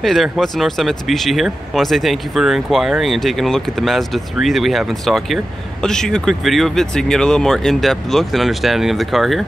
Hey there, Weston Northside Mitsubishi here. I want to say thank you for inquiring and taking a look at the Mazda 3 that we have in stock here. I'll just shoot you a quick video of it so you can get a little more in-depth look and understanding of the car here.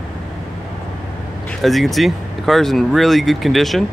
As you can see, the car is in really good condition.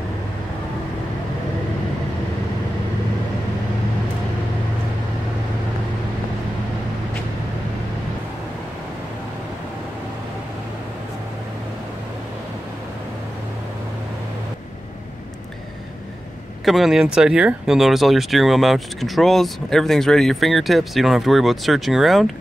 Coming on the inside here, you'll notice all your steering wheel mounted controls. Everything's right at your fingertips, so you don't have to worry about searching around.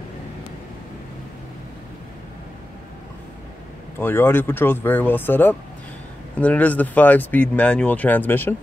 All your audio controls very well set up. And then it is the five-speed manual transmission.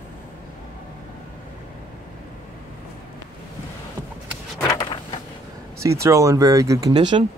Seats are all in very good condition.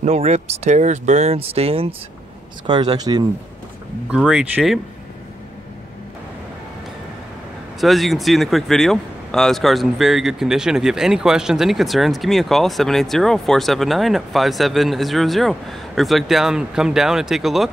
No rips, tears, burns, stains. This car is actually in great shape. So as you can see in the quick video, uh, this car is in very good condition. If you have any questions, any concerns, give me a call, 780-479-5700. Or if you'd like down, come down and take a look,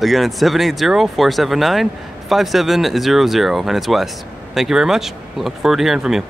again, it's 780-479-5700, and it's Wes. Thank you very much. Look forward to hearing from you.